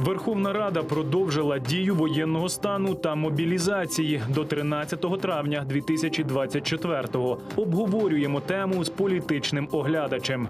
Верховна Рада продовжила дію воєнного стану та мобілізації до 13 травня 2024-го. Обговорюємо тему з політичним оглядачем.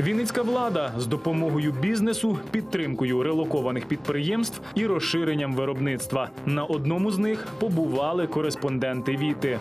Вінницька влада з допомогою бізнесу, підтримкою релокованих підприємств і розширенням виробництва. На одному з них побували кореспонденти Віти.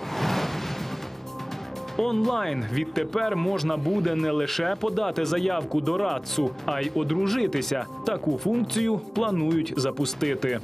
Онлайн відтепер можна буде не лише подати заявку до РАЦУ, а й одружитися. Таку функцію планують запустити.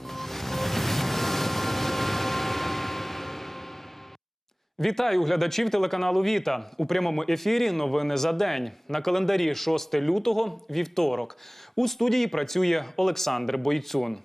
Вітаю глядачів телеканалу Віта у прямому ефірі. Новини за день на календарі 6 лютого, вівторок. У студії працює Олександр Бойцун.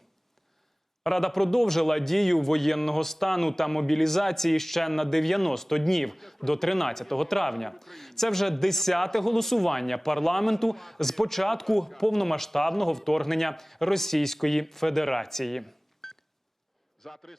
Рада продовжила дію воєнного стану та мобілізації ще на 90 днів до 13 травня. Це вже десяте голосування парламенту з початку повномасштабного вторгнення Російської Федерації.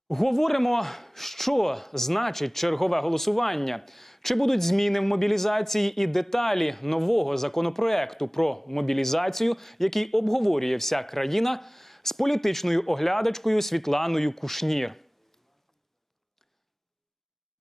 Говоримо, що значить чергове голосування. Чи будуть зміни в мобілізації і деталі нового законопроекту про мобілізацію, який обговорює вся країна, з політичною оглядачкою Світланою Кушнір.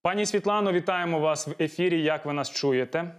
Пані Світлано, вітаємо вас в ефірі. Як ви нас чуєте?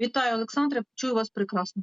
Вітаю, Олександре. Чую вас прекрасно.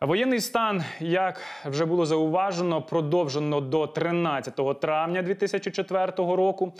Воєнний стан, як вже було зауважено, продовжено до 13 травня 2004 року.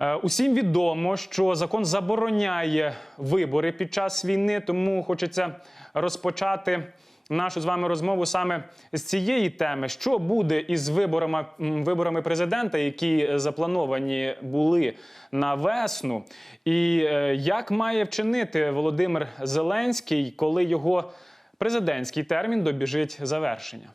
Е, Усім відомо, що закон забороняє вибори під час війни, тому хочеться розпочати нашу з вами розмову саме з цієї теми. Що буде із виборами, виборами президента, які заплановані були на весну, і е, як має вчинити Володимир Зеленський, коли його президентський термін добіжить завершення?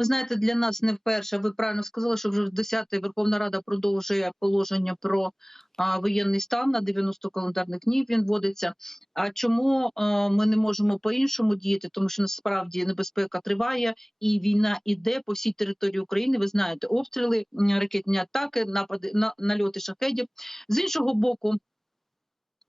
Ви знаєте, для нас не вперше. Ви правильно сказали, що вже в 10-й Верховна Рада продовжує положення про а, воєнний стан на 90 календарних днів. Він вводиться. А чому а, ми не можемо по-іншому діяти? Тому що насправді небезпека триває, і війна іде по всій території України. Ви знаєте, обстріли, ракетні атаки, напади на нальоти шахедів. З іншого боку,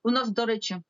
у нас, до речі.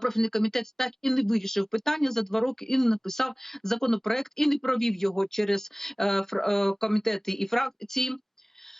Профільний комітет так і не вирішив питання за два роки і не написав законопроект і не провів його через е, е, комітети і фракції.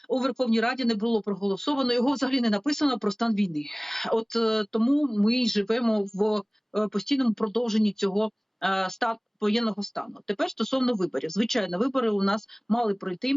У Верховній Раді не було проголосовано. Його взагалі не написано про стан війни. От е, тому ми живемо в постійному продовженні цього е, стан воєнного стану. Тепер стосовно виборів. Звичайно, вибори у нас мали пройти.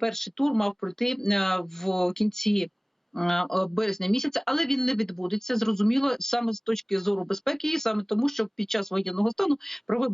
Перший тур мав пройти в кінці. Е, е, Березня місяця, але він не відбудеться. Зрозуміло, саме з точки зору безпеки, і саме тому, що під час воєнного стану про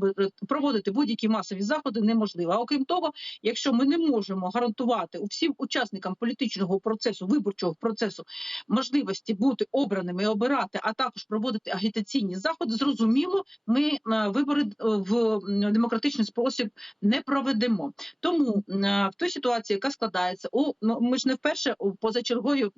проводити будь-які масові заходи неможливо. А окрім того, якщо ми не можемо гарантувати усім учасникам політичного процесу, виборчого процесу можливості бути обраними і обирати, а також проводити агітаційні заходи, зрозуміло, ми е, вибори в демократичний спосіб не проведемо. Тому в той ситуації, яка складається, у ну, ми ж не вперше у позачергові ем,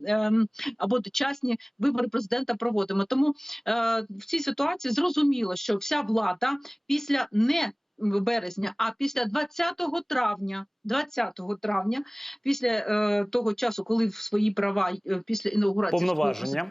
або дочасні вибори президента проводимо. Тому е, в цій ситуації зрозуміло, що вся влада після не березня, а після 20 травня, 20 травня, після е, того часу, коли в свої права е, після інаугурації Повноваження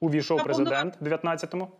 увійшов президент 19-му.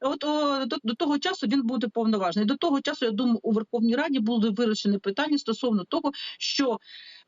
От о, до, до того часу він буде повноважений. До того часу, я думаю, у Верховній Раді буде вирішені питання стосовно того, що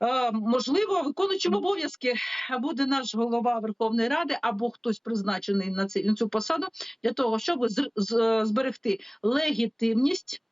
е, можливо виконуючим обов'язки буде наш голова Верховної Ради або хтось призначений на цей на цю посаду для того, щоб з, з, зберегти легітимність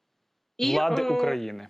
і влади е, України.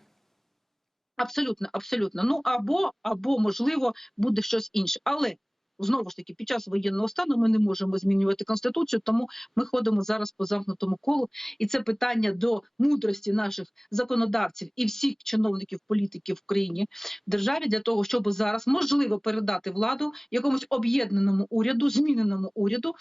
Абсолютно, абсолютно. Ну або або можливо буде щось інше, але. Знову ж таки, під час воєнного стану ми не можемо змінювати конституцію, тому ми ходимо зараз по замкнутому колу. І це питання до мудрості наших законодавців і всіх чиновників, політиків в країні в державі для того, щоб зараз можливо передати владу якомусь об'єднаному уряду, зміненому уряду,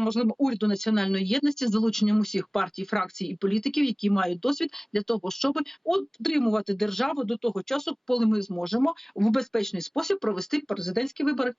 можливо уряду національної єдності з залученням усіх партій, фракцій і політиків, які мають досвід для того, щоб утримувати державу до того часу, коли ми зможемо в безпечний спосіб провести президентські вибори.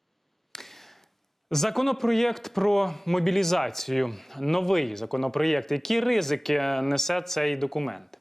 Законопроєкт про мобілізацію. Новий законопроєкт. Які ризики несе цей документ?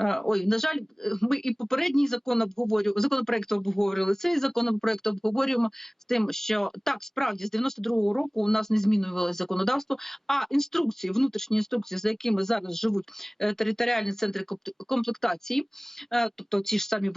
Е, Ой, на жаль, ми і попередній закон обговорювали, законопроект обговорювали, цей законопроект обговорюємо з тим, що так, справді з 92-го року у нас не змінювалося законодавство, а інструкції, внутрішні інструкції, за якими зараз живуть е, територіальні центри комп- комплектації, е, тобто ці ж самі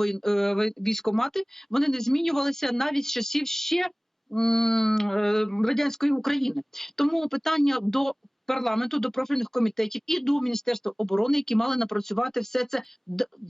військомати, вони не змінювалися навіть з часів ще радянської України. Тому питання до парламенту, до профільних комітетів і до Міністерства оборони, які мали напрацювати все це,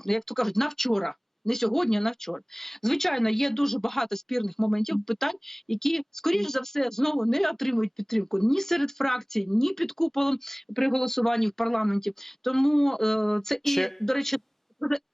як то кажуть, на вчора. Не сьогодні, а на вчора. Звичайно, є дуже багато спірних моментів, питань, які, скоріш за все, знову не отримують підтримку ні серед фракцій, ні під куполом при голосуванні в парламенті. Тому е, це і, Чи- до речі,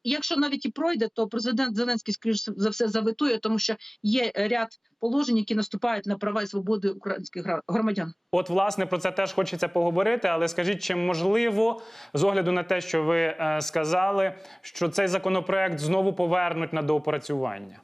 Якщо навіть і пройде, то президент Зеленський скоріш за все заветує, тому що є ряд положень, які наступають на права і свободи українських громадян. От, власне, про це теж хочеться поговорити, але скажіть, чи можливо, з огляду на те, що ви е, сказали, що цей законопроект знову повернуть на доопрацювання?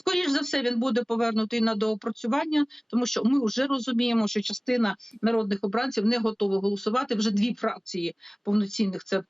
Скоріш за все, він буде повернутий на доопрацювання, тому що ми вже розуміємо, що частина народних обранців не готова голосувати. Вже дві фракції повноцінних це е,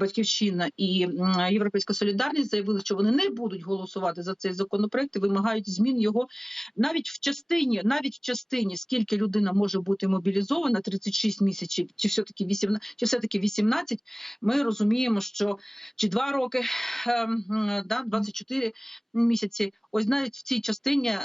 батьківщина і Європейська Солідарність заявили, що вони не будуть голосувати за цей законопроект і вимагають змін його навіть в частині, навіть в частині, скільки людина може бути мобілізована, 36 місяців, чи все таки 18, чи все таки 18, Ми розуміємо, що чи два роки, ем, да, 24 місяці. Ось навіть в цій частині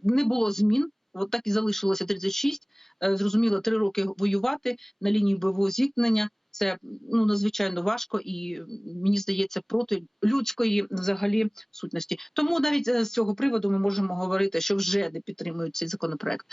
не було змін. От так і залишилося 36. Е, Зрозуміло, три роки воювати на лінії бойового зіткнення. Це ну надзвичайно важко, і мені здається, проти людської взагалі сутності. Тому навіть е, з цього приводу ми можемо говорити, що вже не підтримують цей законопроект.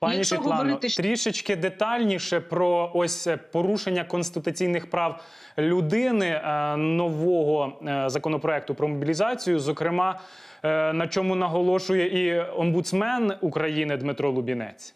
Пані Якщо Світлано, говорити, що- трішечки детальніше про ось е, порушення конституційних прав людини е, нового законопроекту про мобілізацію, зокрема, на чому наголошує і омбудсмен України Дмитро Лубінець.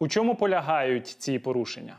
У чому полягають ці порушення?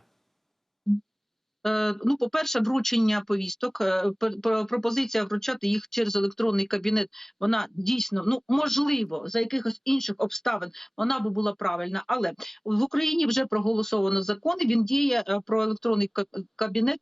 Е, Ну, по-перше, вручення повісток, е, пр- пр- пропозиція вручати їх через електронний кабінет. Вона дійсно ну можливо за якихось інших обставин вона би була правильна, але в Україні вже проголосовано закон. Він діє е, про електронний кабінет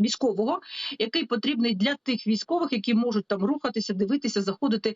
військового, який потрібний для тих військових, які можуть там рухатися, дивитися, заходити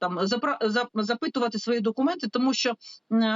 там за- запитувати свої документи, тому що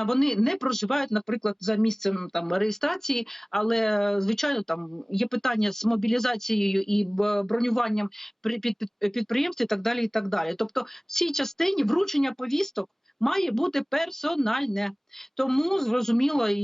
вони не проживають, наприклад, за місцем там реєстрації, але звичайно там є питання з мобілізацією і бронюванням при під, під підприємств і так далі. І так далі. Тобто, в цій частині вручення повісток. Має бути персональне, тому зрозуміло, і,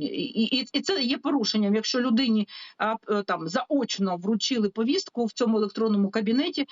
і, і, це є порушенням. Якщо людині а, там заочно вручили повістку в цьому електронному кабінеті,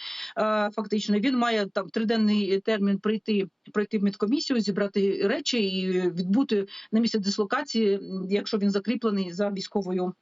фактично він має там триденний термін прийти, пройти в медкомісію, зібрати речі і відбути на місці дислокації, якщо він закріплений за військовою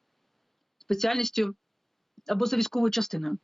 спеціальністю або за військовою частиною.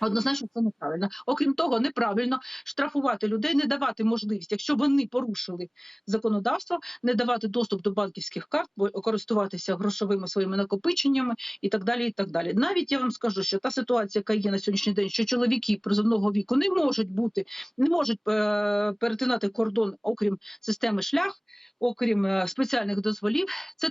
Однозначно, це неправильно. Окрім того, неправильно штрафувати людей, не давати можливість, якщо вони порушили законодавство, не давати доступ до банківських карт, користуватися грошовими своїми накопиченнями і так далі. І так далі. Навіть я вам скажу, що та ситуація, яка є на сьогоднішній день, що чоловіки призовного віку не можуть бути, не можуть е, перетинати кордон, окрім системи шлях, окрім е, спеціальних дозволів, це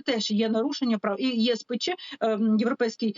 теж є нарушення прав. І ЄСПЧ, е, Європейський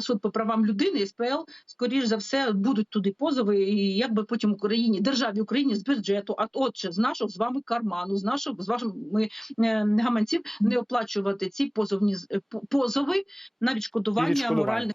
суд по правам людини, СПЛ, скоріш за все, будуть туди позови, і якби потім Україні, державі Україні з бюджету, а отже, з нашого з вами карману, з нашого з вашими е, гаманців не оплачувати ці позовні е, позови на відшкодування, відшкодування.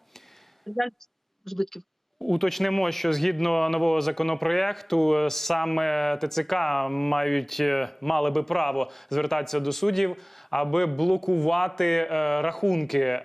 моральних збитків. Уточнимо, що згідно нового законопроекту, е, саме ТЦК мають мали би право звертатися до суддів, аби блокувати рахунки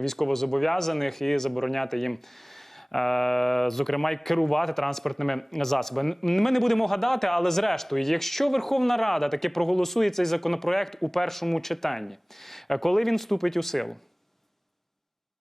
військовозобов'язаних і забороняти їм. Е, Зокрема, й керувати транспортними засобами. Ми не будемо гадати, але зрештою, якщо Верховна Рада таки проголосує цей законопроект у першому читанні, е, коли він вступить у силу?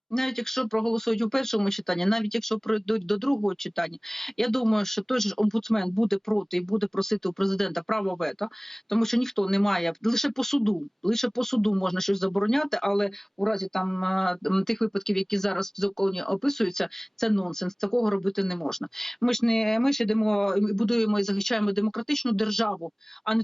Навіть якщо проголосують у першому читанні, навіть якщо пройдуть до другого читання, я думаю, що той же омбудсмен буде проти і буде просити у президента право вето, тому що ніхто не має лише по суду, лише по суду можна щось забороняти, але у разі там е, тих випадків, які зараз в законі описуються, це нонсенс. Такого робити не можна. Ми ж не ми ж ідемо і будуємо і захищаємо демократичну державу, а не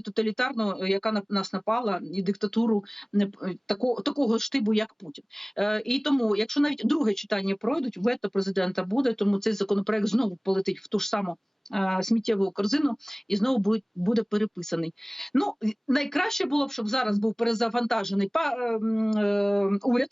тоталітарну, яка на нас напала, і диктатуру не такого такого штибу, як Путін. Е, і тому, якщо якщо навіть друге читання пройдуть, вето президента буде, тому цей законопроект знову полетить в ту ж саму е, сміттєву корзину і знову буде, буде переписаний. Ну найкраще було б, щоб зараз був перезавантажений па, е, е, уряд.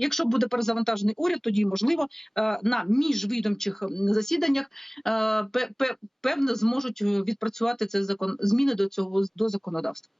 Якщо буде перезавантажений уряд, тоді можливо е, на міжвідомчих засіданнях е, пе- пе- певно зможуть е, відпрацювати цей закон зміни до цього до законодавства.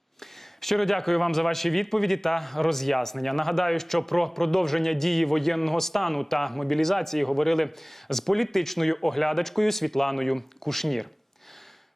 Щиро дякую вам за ваші відповіді та роз'яснення. Нагадаю, що про продовження дії воєнного стану та мобілізації говорили з політичною оглядачкою Світланою Кушнір.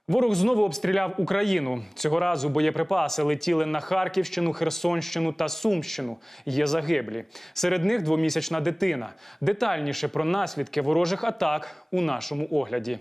Ворог знову обстріляв Україну. Цього разу боєприпаси летіли на Харківщину, Херсонщину та Сумщину. Є загиблі. Серед них двомісячна дитина. Детальніше про наслідки ворожих атак у нашому огляді.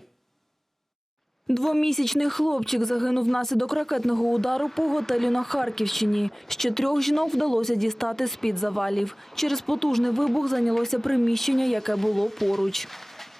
Двомісячний хлопчик загинув внаслідок ракетного удару по готелю на Харківщині. Ще трьох жінок вдалося дістати з-під завалів. Через потужний вибух зайнялося приміщення, яке було поруч.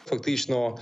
Фактично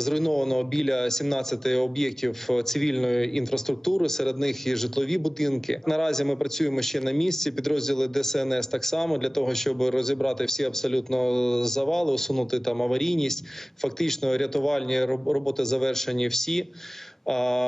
зруйновано біля 17 об'єктів цивільної інфраструктури. Серед них і житлові будинки. Наразі ми працюємо ще на місці. Підрозділи ДСНС так само для того, щоб розібрати всі абсолютно завали, усунути там аварійність. Фактично, рятувальні роботи завершені всі.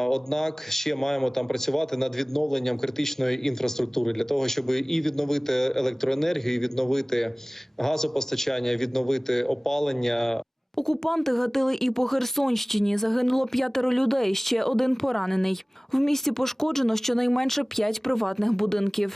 Однак ще маємо там працювати над відновленням критичної інфраструктури для того, щоб і відновити електроенергію, і відновити газопостачання, відновити опалення, Окупанти гатили і по Херсонщині. Загинуло п'ятеро людей, ще один поранений. В місті пошкоджено щонайменше п'ять приватних будинків.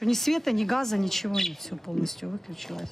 Ни света, ни газа, ничего нет. Все полностью выключилось.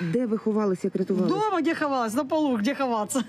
Де ви ховалися, як рятувалися? Дома где ховалась? На полу, где ховаться?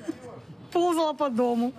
Ползала по дому.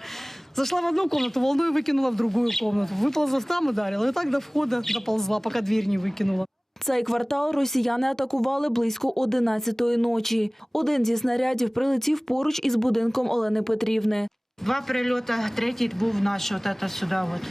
Зашла в одну комнату, волной выкинула в другую комнату. Выползла там, ударила. И так до входа доползла, пока дверь не выкинула. Цей квартал росіяни атакували близько 11-ї ночі. Один зі снарядів прилетів поруч із будинком Олени Петрівни. Два прильота, третій був наш, от сюди. От.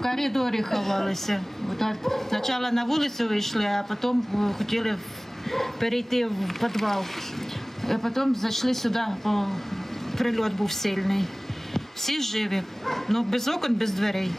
В коридорі ховалися. Спочатку на вулицю вийшли, а потім е, хотіли перейти в підвал. А потім зайшли сюди, бо прильот був сильний. Всі живі, ну без окон, без дверей.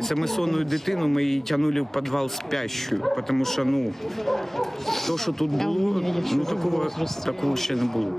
Саме сонну дитину ми її тягнули в підвал спящую, тому що ну то, що тут було, ну такого, такого ще не було.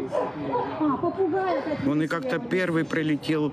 Он и как-то первый прилетел,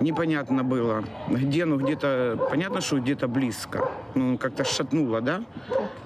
непонятно было, где, ну где-то, понятно, что где-то близко, ну как-то шатнуло, да,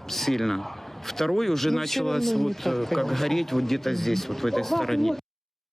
сильно. Второй уже началось вот э, как гореть вот где-то здесь, вот в этой стороне.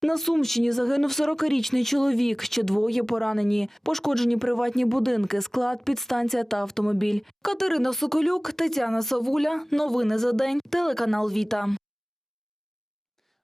На Сумщині загинув 40-річний чоловік, ще двоє поранені. Пошкоджені приватні будинки, склад, підстанція та автомобіль. Катерина Соколюк, Тетяна Савуля. Новини за день. Телеканал Віта.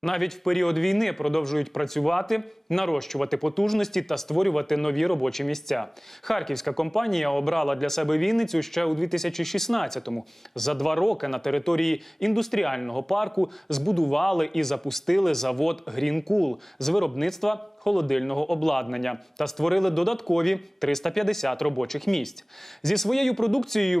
Навіть в період війни продовжують працювати, нарощувати потужності та створювати нові робочі місця. Харківська компанія обрала для себе Вінницю ще у 2016-му. За два роки на території індустріального парку збудували і запустили завод Грінкул з виробництва холодильного обладнання та створили додаткові 350 робочих місць. Зі своєю продукцією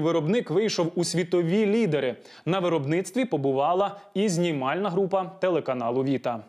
виробник вийшов у світові лідери. На виробництві побувала і знімальна група телеканалу Віта.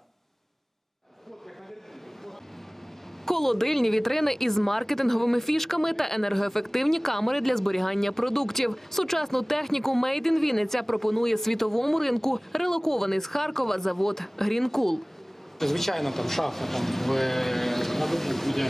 Холодильні вітрини із маркетинговими фішками та енергоефективні камери для зберігання продуктів. Сучасну техніку Made in Вінниця пропонує світовому ринку релокований з Харкова завод Грінкул. Звичайно, там шафа там в на добу буде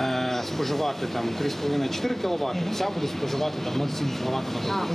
е, споживати там 3,5-4 кВт, ця буде споживати там 0,7 кВт на добу.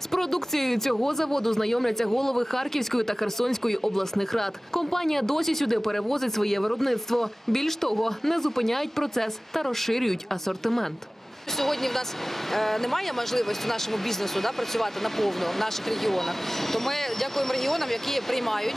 З продукцією цього заводу знайомляться голови Харківської та Херсонської обласних рад. Компанія досі сюди перевозить своє виробництво. Більш того, не зупиняють процес та розширюють асортимент. Сьогодні в нас е, немає можливості нашому бізнесу да, працювати наповну в наших регіонах. То ми дякуємо регіонам, які приймають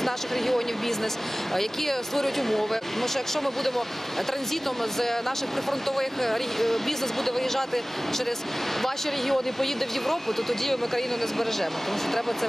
з наших регіонів бізнес, е, які створюють умови. Тому що якщо ми будемо транзитом з наших прифронтових е, бізнес буде виїжджати через ваші регіони, і поїде в Європу, то тоді ми країну не збережемо. Тому що треба це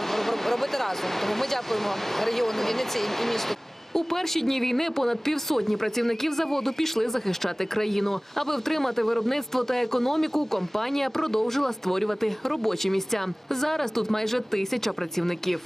робити разом. Тому ми дякуємо регіону Вінниці і місту. У перші дні війни понад півсотні працівників заводу пішли захищати країну. Аби втримати виробництво та економіку, компанія продовжила створювати робочі місця. Зараз тут майже тисяча працівників.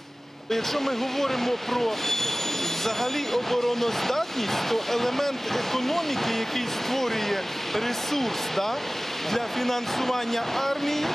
Якщо ми говоримо про взагалі обороноздатність, то елемент економіки, який створює ресурс да, для фінансування армії,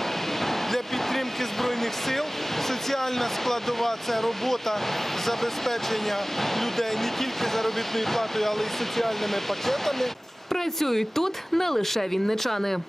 для підтримки збройних сил. Соціальна складова це робота забезпечення людей не тільки заробітною платою, але й соціальними пакетами. Працюють тут не лише вінничани.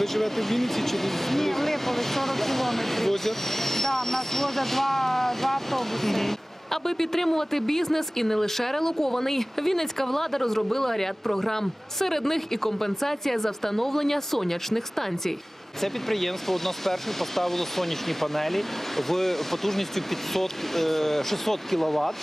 Ви живете в Вінниці чи десь? Ні, в Липові 40 кілометрів. Возять? Да, нас возять два, два автобуси. Аби підтримувати бізнес і не лише релокований, вінницька влада розробила ряд програм. Серед них і компенсація за встановлення сонячних станцій. Це підприємство одно з перших поставило сонячні панелі в потужністю 500, е, 600 кВт.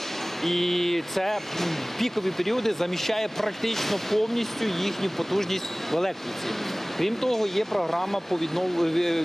І це пікові періоди заміщає практично повністю їхню потужність в електриці. Крім того, є програма по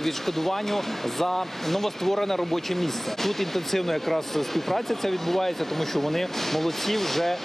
відшкодуванню за новостворене робоче місце. Тут інтенсивно якраз співпраця ця відбувається, тому що вони молодці вже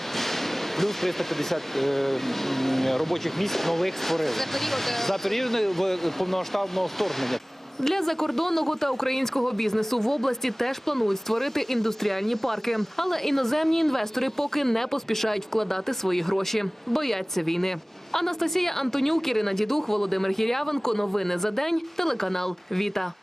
плюс 350 е, робочих місць нових створили За період е, за період е, повномасштабного вторгнення. Для закордонного та українського бізнесу в області теж планують створити індустріальні парки. Але іноземні інвестори поки не поспішають вкладати свої гроші, бояться війни. Анастасія Антонюк, Ірина Дідух, Володимир Гірявенко. Новини за день. Телеканал Віта.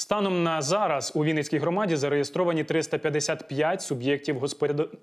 Станом на зараз у Вінницькій громаді зареєстровані 355 суб'єктів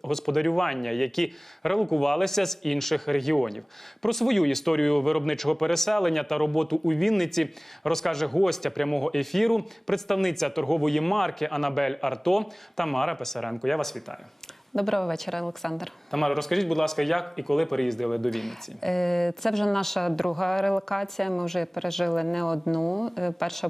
господарювання, які релокувалися з інших регіонів. Про свою історію виробничого переселення та роботу у Вінниці розкаже гостя прямого ефіру, представниця торгової марки Анабель Арто Тамара Писаренко. Я вас вітаю. Доброго вечора, Олександр. Тамара, розкажіть, будь ласка, як і коли переїздили до Вінниці? Е, Це вже наша друга релокація. Ми вже пережили не одну. Е, Перша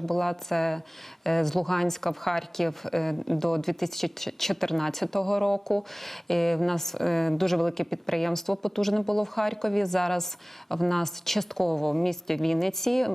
була це е, з Луганська в Харків до 2014 року. І В нас дуже велике підприємство потужне було в Харкові. Зараз в нас частково в місті Вінниці.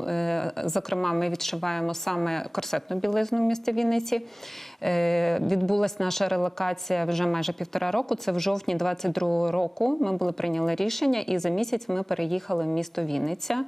Зокрема, ми відшиваємо саме корсетну білизну в місті Вінниці. Е, Відбулась наша релокація вже майже півтора року. Це в жовтні 22-го року. Ми були прийняли рішення, і за місяць ми переїхали в місто Вінниця.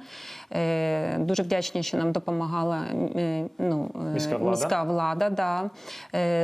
Е, Дуже вдячні, що нам допомагала е, ну, Міська влада. міська влада да,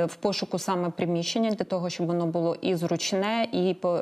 в пошуку саме приміщення для того, щоб воно було і зручне, і по,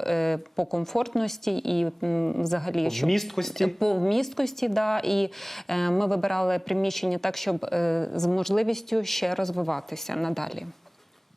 по комфортності, і взагалі По щоб- вмісткості? по вмісткості, да. І ми вибирали приміщення так, щоб з можливістю ще розвиватися надалі.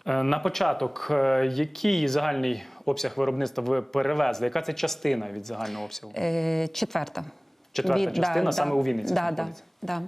Е, На початок, е, який загальний обсяг виробництва ви перевезли? Яка це частина від загального обсягу? Е, четверта. Четверта Від- частина саме у Вінниці Да, да, да.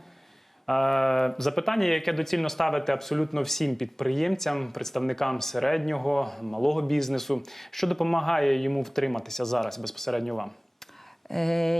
Запитання, яке доцільно ставити абсолютно всім підприємцям, представникам середнього, малого бізнесу, що допомагає йому втриматися зараз безпосередньо вам?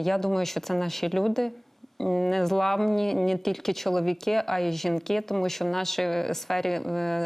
Я думаю, що це наші люди. Незламні не тільки чоловіки, а й жінки, тому що в нашій сфері е,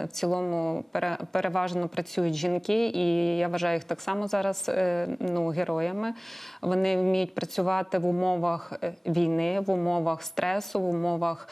в цілому пере- переважно працюють жінки, і я вважаю їх так само зараз е, ну, героями. Вони вміють працювати в умовах е, війни, в умовах стресу, в умовах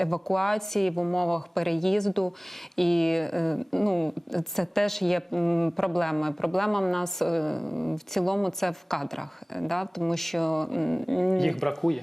евакуації, в умовах переїзду. І ну, це теж є проблемою. Проблема в нас в цілому це в кадрах, да? тому що Їх бракує?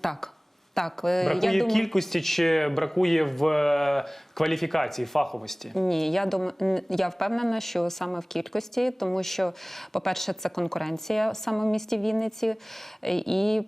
Так. Так, е, Бракує я думаю, кількості чи бракує в е, кваліфікації, фаховості? Ні, я думаю, я впевнена, що саме в кількості, тому що, по-перше, це конкуренція саме в місті Вінниці, і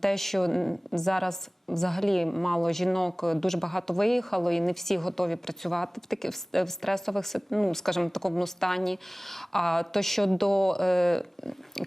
те, що зараз взагалі мало жінок, дуже багато виїхало, і не всі готові працювати в таких в стресових ну, скажімо, такому стані. А то щодо е,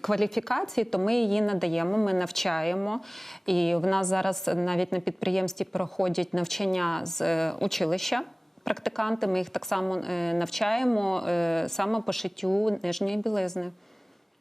кваліфікації, то ми її надаємо, ми навчаємо. І в нас зараз навіть на підприємстві проходять навчання з е, училища. Практиканти, ми їх так само е, навчаємо е, саме по шиттю нижньої білизни.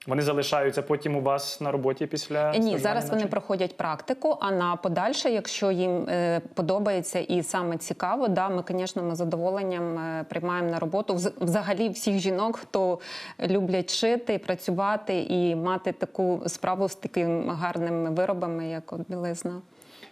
Вони залишаються потім у вас на роботі після Ні, зараз вони проходять практику. А на подальше, якщо їм е, подобається і саме цікаво, да, ми, звісно, ми задоволенням приймаємо на роботу взагалі всіх жінок, хто люблять шити, працювати і мати таку справу з такими гарними виробами, як от білизна.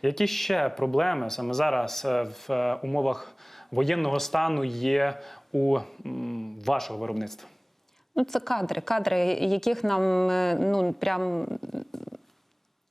Які ще проблеми саме зараз е, в е, умовах воєнного стану є у вашого виробництва? Ну, це кадри, кадри, яких нам е, ну прям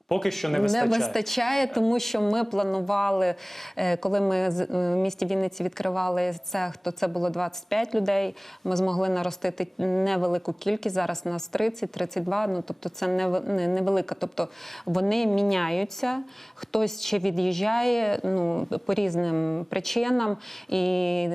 Поки що не вистачає. Не вистачає, тому що ми планували, е, коли ми е, в місті Вінниці відкривали цех, то це було 25 людей. Ми змогли наростити невелику кількість. Зараз нас 30-32, Ну тобто це невелика. Тобто вони міняються. Хтось ще від'їжджає ну по різним причинам. І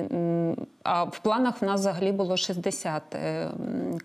а в планах в нас взагалі було 60 е,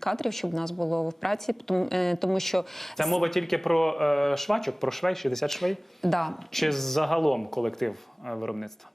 кадрів, щоб в нас було в праці, тому, тому що Це мова тільки про е, швачок, про швей, 60 швей, да, чи загалом колектив е, виробництва?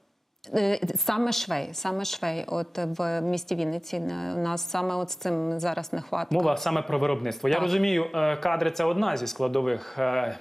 Е, Саме швей, саме швей. От в місті Вінниці е, у нас саме от з цим зараз нехватка. Мова саме про виробництво. Я розумію, е, кадри це одна зі складових. Е,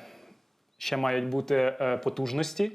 Ще мають бути е, потужності,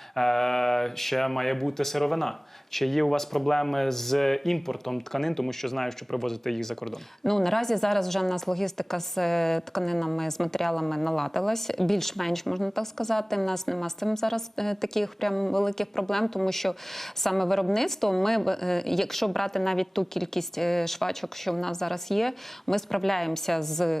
е, ще має бути сировина. Чи є у вас проблеми з імпортом тканин, тому що знаю, що привозите їх за кордон? Ну наразі зараз вже в нас логістика з е, тканинами з матеріалами наладилась. Більш-менш можна так сказати. У нас нема з цим зараз е, таких прям великих проблем, тому що саме виробництво. Ми, е, якщо брати навіть ту кількість швачок, що в нас зараз є, ми справляємося з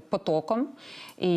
потоком, і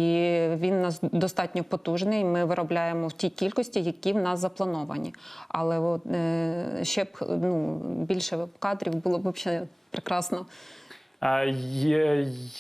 він у нас достатньо потужний. Ми виробляємо в тій кількості, які в нас заплановані. Але от, ще ну більше кадрів було б взагалі прекрасно. А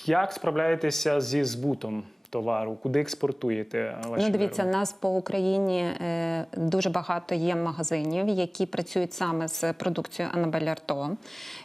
як справляєтеся зі збутом товару? Куди експортуєте ваші Ну, дивіться, вироби? нас по Україні е, дуже багато є магазинів, які працюють саме з продукцією Анабель Арто.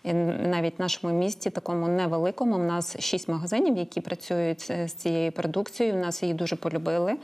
І навіть в нашому місті, такому невеликому, у нас шість магазинів, які працюють з з цією продукцією. У нас її дуже полюбили.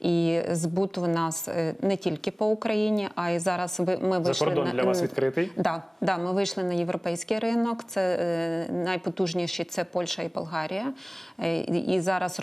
І збут у нас е, не тільки по Україні, а й зараз ми За кордон на для вас відкритий? Да, да, ми вийшли на європейський ринок. Це е, найпотужніші це Польща і Болгарія. Е, і, зараз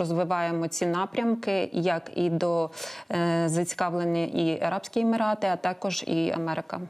розвиваємо ці напрямки, як і до е, зацікавлені і Арабські Емірати, а також і Америка.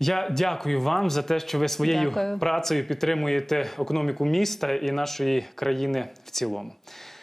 Я дякую вам за те, що ви своєю Дякую. працею підтримуєте економіку міста і нашої країни в цілому.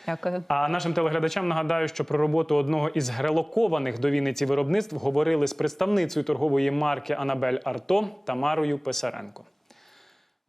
Дякую. А нашим телеглядачам нагадаю, що про роботу одного із грелокованих до Вінниці виробництв говорили з представницею торгової марки Анабель Арто Тамарою Писаренко.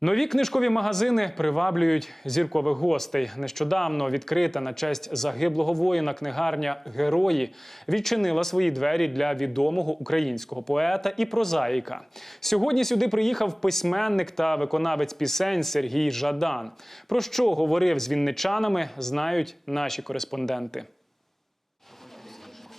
Нові книжкові магазини приваблюють зіркових гостей. Нещодавно відкрита на честь загиблого воїна книгарня Герої відчинила свої двері для відомого українського поета і прозаїка. Сьогодні сюди приїхав письменник та виконавець пісень Сергій Жадан. Про що говорив з вінничанами, знають наші кореспонденти.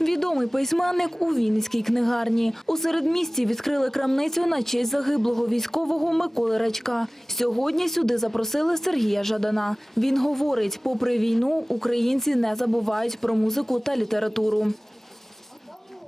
Відомий письменник у Вінницькій книгарні. У середмісті відкрили крамницю на честь загиблого військового Миколи Рачка. Сьогодні сюди запросили Сергія Жадана. Він говорить, попри війну, українці не забувають про музику та літературу.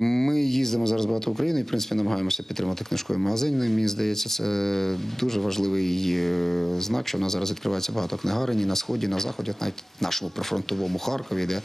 Ми їздимо зараз багато в Україну і в принципі намагаємося підтримати книжкові магазини. Мені здається, це дуже важливий е, знак, що в нас зараз відкривається багато книгарень і на сході, на заході, навіть нашому прифронтовому Харкові, де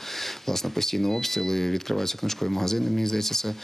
власне постійно обстріли відкриваються книжкові магазини. Мені здається, це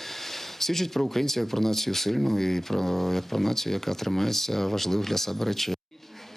свідчить про українців як про націю сильну і про як про націю, яка тримається важливих для себе речей.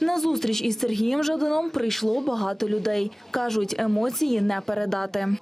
На зустріч із Сергієм Жаданом прийшло багато людей. Кажуть, емоції не передати.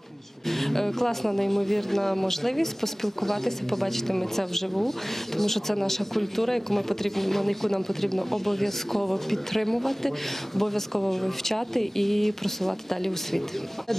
Е, Класна, неймовірна можливість поспілкуватися, побачити митця вживу, тому що це наша культура, яку ми потрібно, яку нам потрібно обов'язково підтримувати, обов'язково вивчати і просувати далі у світ.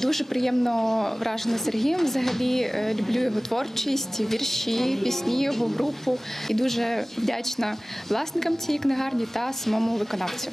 Дуже приємно вражена Сергієм. Взагалі е, люблю його творчість, вірші, пісні, його групу і дуже вдячна власникам цієї книгарні та самому виконавцю.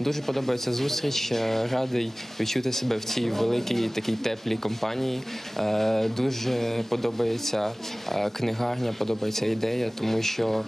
Дуже подобається зустріч. е, Радий відчути себе в цій великій такій теплій компанії. Е, Дуже подобається е, книгарня, подобається ідея, тому що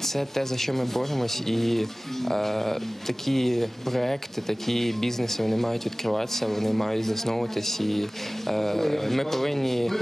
це те, за що ми боремось, і е, такі проекти, такі бізнеси вони мають відкриватися, вони мають засновуватись, і е, ми повинні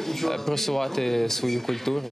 просувати свою культуру.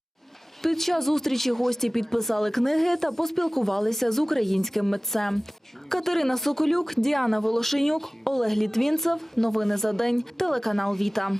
Під час зустрічі гості підписали книги та поспілкувалися з українським митцем. Катерина Соколюк, Діана Волошенюк, Олег Літвінцев. Новини за день. Телеканал Віта.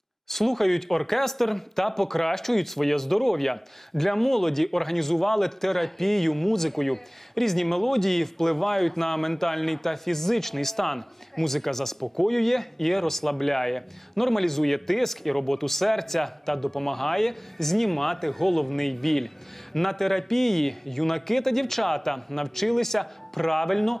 Слухають оркестр та покращують своє здоров'я. Для молоді організували терапію музикою. Різні мелодії впливають на ментальний та фізичний стан. Музика заспокоює і розслабляє, нормалізує тиск і роботу серця та допомагає знімати головний біль. На терапії юнаки та дівчата навчилися правильно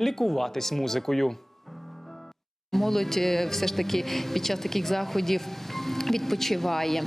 лікуватись музикою. Молодь е, все ж таки під час таких заходів. Відпочиває,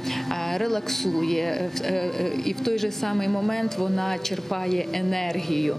релаксує, е, е, і в той же самий момент вона черпає енергію.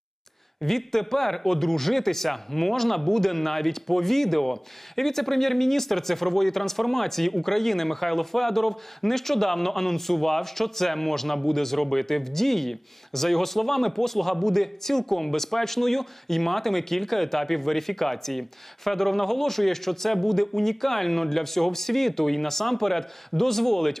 Відтепер одружитися можна буде навіть по відео. Віце-прем'єр-міністр цифрової трансформації України Михайло Федоров нещодавно анонсував, що це можна буде зробити в дії. За його словами, послуга буде цілком безпечною і матиме кілька етапів верифікації. Федоров наголошує, що це буде унікально для всього світу і насамперед дозволить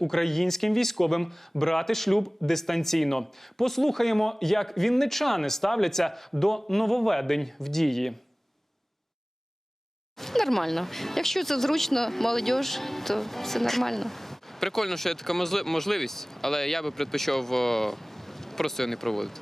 українським військовим брати шлюб дистанційно. Послухаємо, як вінничани ставляться до нововведень в дії. Нормально. Якщо це зручно, молодь, то все нормально. Прикольно, що є така можливість, але я би предпочов просто його не проводити.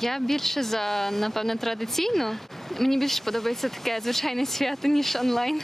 Я більше за напевне традиційно. Мені більше подобається таке звичайне свято, ніж онлайн.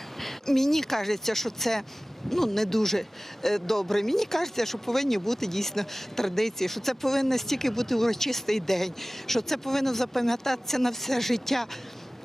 Мені кажеться, що це ну не дуже е, добре. Мені кажеться, що повинні бути дійсно традиції, що це повинен стільки бути урочистий день, що це повинно запам'ятатися на все життя.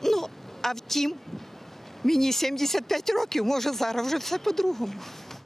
Ну а втім, мені 75 років, може зараз вже все по-другому.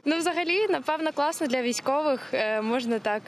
Ну, взагалі, напевно, класно для військових. е, Можна так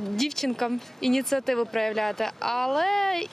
дівчинкам ініціативу проявляти, але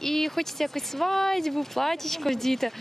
і хочеться якусь свадьбу, платічко вдіти.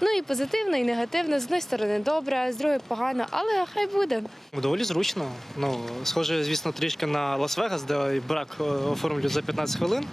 Ну і позитивно, і негативно. З одної сторони добре, з другої погано, але хай буде. Доволі зручно. Ну, схоже, звісно, трішки на Лас-Вегас, де брак е, оформлюють за 15 хвилин.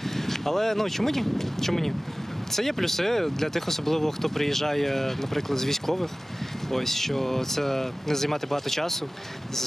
Але ну чому ні? Чому ні? Це є плюси для тих, особливо хто приїжджає, наприклад, з військових. Ось що це не займати багато часу.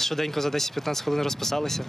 Швиденько за 10-15 хвилин розписалися.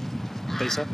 Та й все.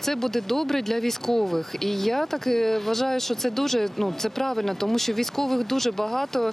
Це буде добре для військових, і я так е, вважаю, що це дуже ну це правильно, тому що військових дуже багато,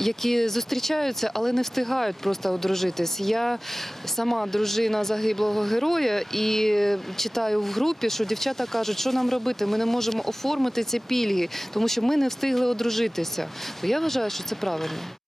які зустрічаються, але не встигають просто одружитись. Я сама дружина загиблого героя і читаю в групі, що дівчата кажуть, що нам робити. Ми не можемо оформити ці пільги, тому що ми не встигли одружитися. Я вважаю, що це правильно.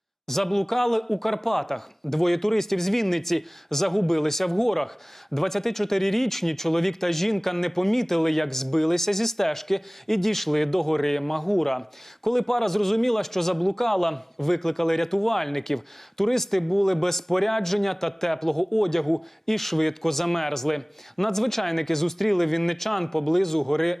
Заблукали у Карпатах. Двоє туристів з Вінниці загубилися в горах. 24-річні чоловік та жінка не помітили, як збилися зі стежки і дійшли до гори Магура. Коли пара зрозуміла, що заблукала, викликали рятувальників. Туристи були без спорядження та теплого одягу і швидко замерзли. Надзвичайники зустріли вінничан поблизу гори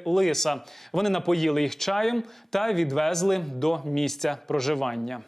Лиса. Вони напоїли їх чаєм та відвезли до місця проживання.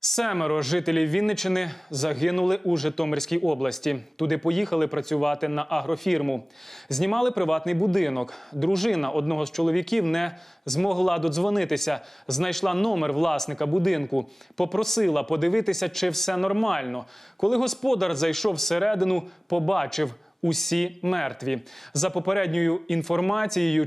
Семеро жителів Вінничини загинули у Житомирській області. Туди поїхали працювати на агрофірму. Знімали приватний будинок. Дружина одного з чоловіків не змогла додзвонитися. Знайшла номер власника будинку. Попросила подивитися, чи все нормально. Коли господар зайшов всередину, побачив. Усі мертві за попередньою інформацією,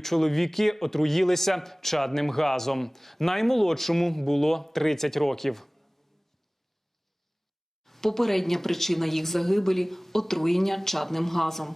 чоловіки отруїлися чадним газом. Наймолодшому було 30 років. Попередня причина їх загибелі отруєння чадним газом.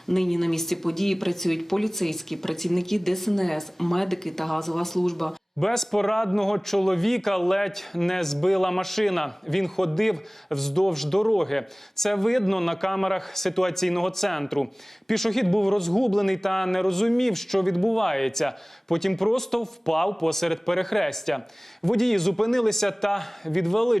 Нині на місці події працюють поліцейські, працівники ДСНС, медики та газова служба. Безпорадного чоловіка ледь не збила машина. Він ходив вздовж дороги. Це видно на камерах ситуаційного центру. Пішохід був розгублений та не розумів, що відбувається. Потім просто впав посеред перехрестя. Водії зупинилися та відвели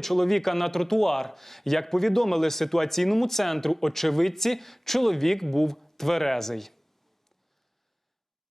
чоловіка на тротуар. Як повідомили ситуаційному центру очевидці, чоловік був тверезий.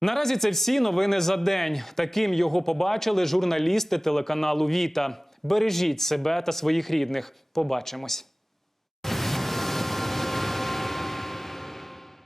Наразі це всі новини за день. Таким його побачили журналісти телеканалу Віта. Бережіть себе та своїх рідних. Побачимось.